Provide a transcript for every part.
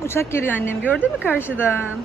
bak uçak geliyor annem. Gördün mü karşıdan?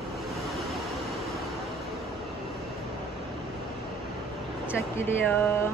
Uçak geliyor.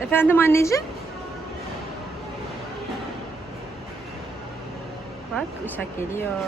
Efendim anneciğim? Bak uçak geliyor.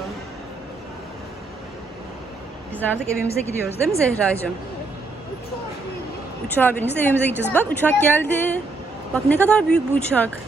Biz artık evimize gidiyoruz değil mi Zehracığım? Uçağa bineceğiz evimize gideceğiz. Bak uçak geldi. Bak ne kadar büyük bu uçak.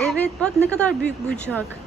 Evet bak ne kadar büyük bu uçak.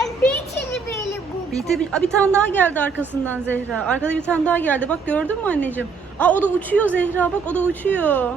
Ay bir böyle bu. Bir, de bir, Aa, bir tane daha geldi arkasından Zehra. Arkada bir tane daha geldi. Bak gördün mü anneciğim? Aa o da uçuyor Zehra. Bak o da uçuyor.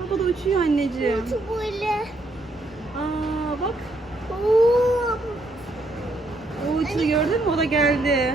Bak o da uçuyor anneciğim. Bu böyle. Aa bak. Oo. O uçtu gördün mü? O da geldi.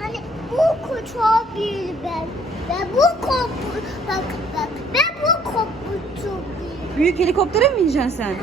Hani bu koçağı bir ben. Ben bu kopu bak bak. Ben bu kopu çok iyi. Büyük helikoptere mi bineceksin sen?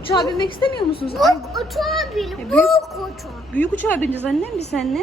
Uçağa binmek istemiyor musun? Ay, Bu koçağı bir. E, Bu büyük- koçağı. büyük uçağa bineceğiz annem biz seninle.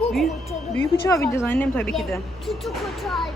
Bu Büyük, koçağı. büyük uçağa bineceğiz annem tabii ki de. Tutu koçağı.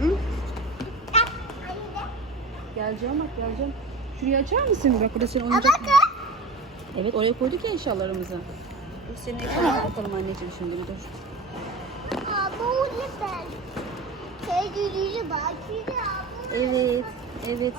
Hı hı. Geleceğim bak geleceğim. Şurayı açar mısın? Bak burada senin oyuncak. Bakın. Evet oraya koyduk ya eşyalarımızı. Dur senin eşyalarını bakalım anneciğim şimdi dur. Aa, bu ne ben? Sevgili bak. Evet, evet.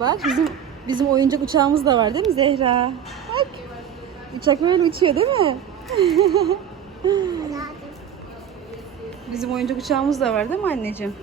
Bak bizim bizim oyuncak uçağımız da var değil mi Zehra? Bak. Uçak böyle uçuyor değil mi? Bizim oyuncak uçağımız da var değil mi anneciğim?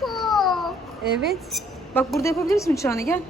Çok. Evet. Bak burada yapabilir misin uçağını gel.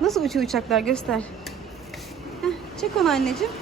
Nasıl uçuyor uçaklar göster. Heh, çek onu anneciğim.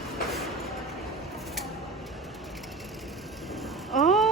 Aa!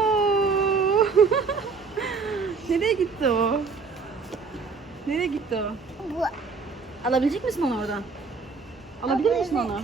Nereye gitti o? Nereye gitti o? Bu. Alabilecek misin onu oradan? Alabilir misin onu?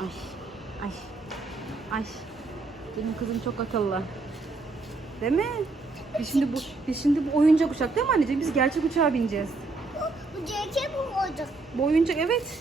Ay, ay, ay. Benim kızım çok akıllı. Değil mi? Biz şimdi bu biz şimdi bu oyuncak uçak değil mi anneciğim? Biz gerçek uçağa bineceğiz. Bu, bu CK bu olacak. Bu oyuncak evet.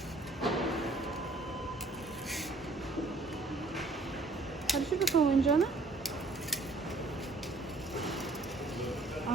Şu bakalım oyuncağını.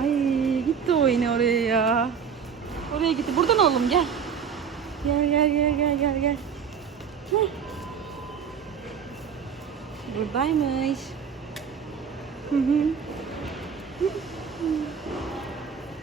Ay gitti o yine oraya ya. Oraya gitti. Buradan alalım gel. Gel gel gel gel gel gel. Heh. Buradaymış. Hı hı.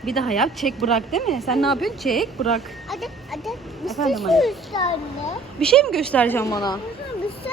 Bir daha yap. Çek bırak değil mi? Sen ne yapıyorsun? Çek bırak. Hadi hadi. Bir Efendim şey anne? anne. Bir şey mi göstereceğim bana? Hı hı, Bir şey.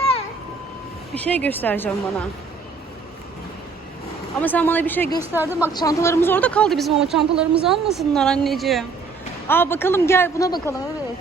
Bir şey göstereceğim bana. Ama sen bana bir şey gösterdin. Bak çantalarımız orada kaldı bizim ama çantalarımızı almasınlar anneciğim. Aa bakalım gel buna bakalım evet.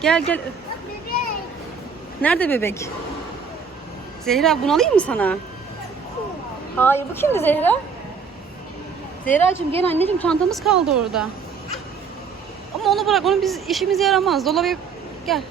Gel gel. Bak bebek. Nerede bebek? Zehra bunu alayım mı sana? Hayır bu kimdi Zehra? Zehracığım gel anneciğim çantamız kaldı orada. Ama onu bırak onun biz işimize yaramaz. Dolaba gel.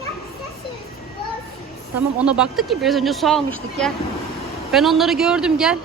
Ya bir şey söyle. Boş. Tamam ona baktık ki biraz önce su almıştık gel. Ben onları gördüm gel.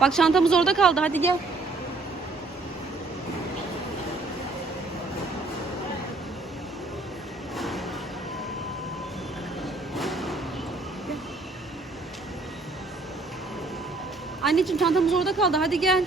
Bak çantamız orada kaldı hadi gel. Anneciğim çantamız orada kaldı hadi gel.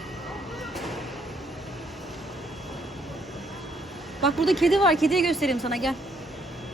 Bak burada kedi var. Kediye göstereyim sana gel.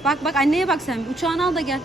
Bak bak anneye bak sen. Uçağını al da gel.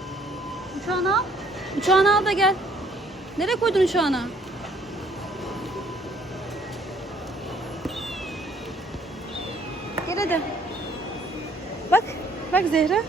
Uçağını al. Uçağını al da gel. Nereye koydun uçağını? Gel hadi. Bak. Bak Zehra.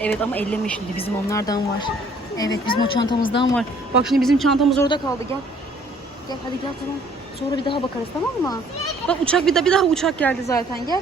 Evet ama elleme şimdi bizim onlardan var. Evet bizim o çantamızdan var. Bak şimdi bizim çantamız orada kaldı gel. Gel hadi gel tamam. Sonra bir daha bakarız tamam mı? Bak uçak bir daha bir daha uçak geldi zaten gel.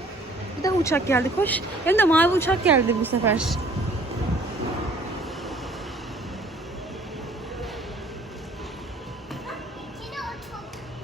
Bir daha uçak geldi koş. Hem de mavi uçak geldi bu sefer.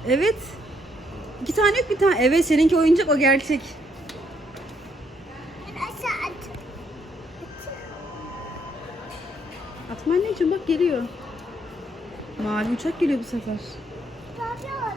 Evet. İki tane yok bir tane. Evet seninki oyuncak o gerçek. Atma anneciğim bak geliyor. Mavi uçak geliyor bu sefer. Bak Yok.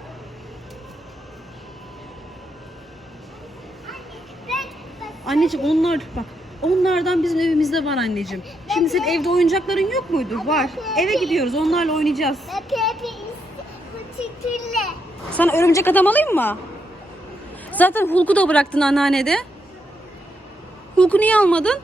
Anne ben ben Anneciğim onlar bak onlardan bizim evimizde var anneciğim. Şimdi senin evde oyuncakların yok muydu? Var. Eve gidiyoruz onlarla oynayacağız. Sana örümcek adam alayım mı? Zaten Hulk'u da bıraktın anneannede. Hulk'u niye almadın?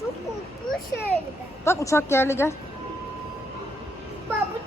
Çok mutlu şeydi. Bak uçak geldi gel. Bak bu.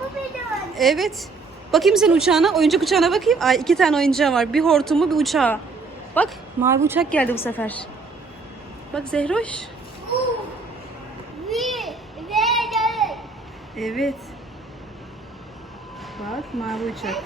Bu benim. Evet. Bakayım sen uçağına. Oyuncak uçağına bakayım. Ay iki tane oyuncağı var. Bir hortumu bir uçağı. Bak mavi uçak geldi bu sefer. Bak Zehroş. Evet. Bak mavi uçak.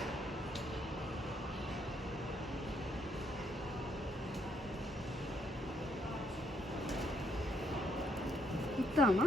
Gitti ama.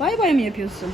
Bay bay mı yapıyorsun?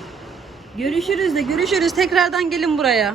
Görüşürüz de görüşürüz. Tekrardan gelin buraya.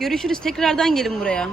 Görüşürüz. Tekrardan gelin buraya.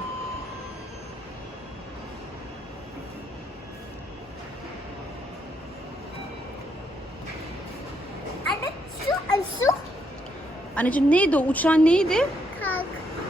Anne şu. Anneciğim neydi o? Uçağın neydi? Kalk.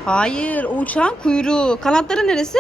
Hayır, o uçağın kuyruğu. Kanatları neresi?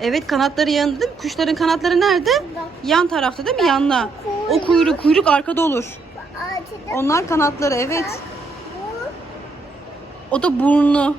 Evet, kanatları yanında değil mi? Kuşların kanatları nerede? Bak. Yan tarafta değil mi? Yanla. O Kuyruk. kuyruk, kuyruk arkada olur. Ağaçta. Onlar kanatları, evet. Bu. O da burnu.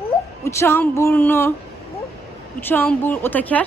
Bu. Uçağın burnu. Bu. Uçağın bur o teker.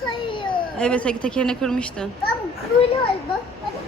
Kayıyor. Evet, tek- tekerini kırmıştın. Bak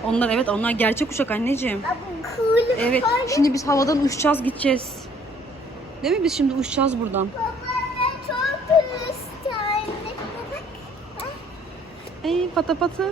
Onlar evet, onlar gerçek uçak anneciğim. Evet, şimdi biz havadan uçacağız, gideceğiz. Değil mi? Biz şimdi uçacağız buradan. Ey pata pata.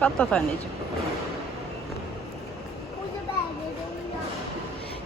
Patlat anneciğim.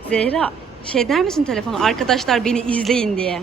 Zehra, şey der misin telefonu? Arkadaşlar beni izleyin diye.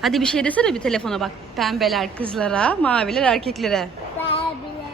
Hadi bir şey desene bir telefona bak. Pembeler kızlara, maviler erkeklere. Bile.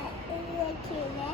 İlekine.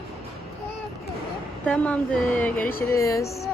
Tamamdır. Görüşürüz.